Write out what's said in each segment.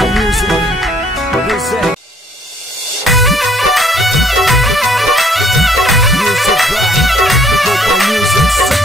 music, music. Music back, the music.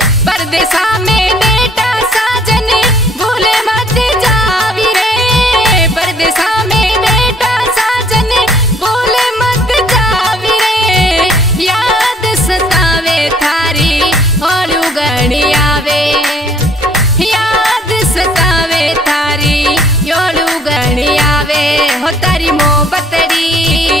हो तारी मोहब्बतरी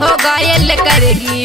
हो गायल करगी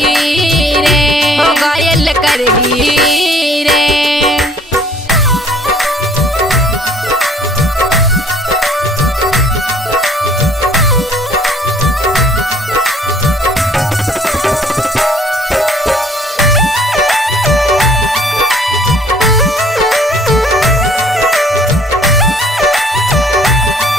रे हो गायल करगी।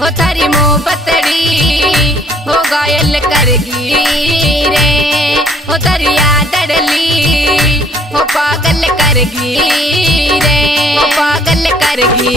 हो थारी मोहब्बतड़ी हो गायल कर रे। हो तारी आदड़ली हो पागल कर रे। हो पागल करगी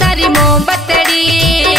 तारी मोमबतड़ी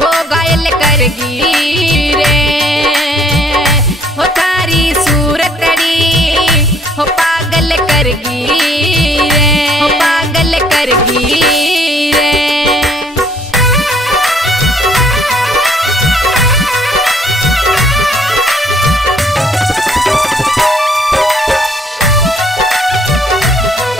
हो गायल करगी।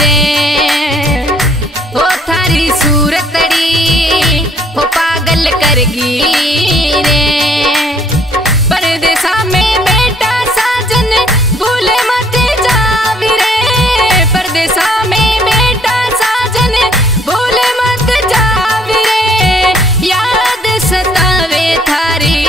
रे हो थारी सूरतड़ी हो पागल करगी रे बेटा साजन भूले मत जावी रे परदेसा में बेटा साजन भूले मत जावी याद सतावे थारी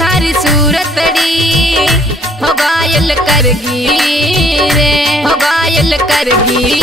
थारी सूरत बड़ी हो गायल करगी रे हो गायल करगी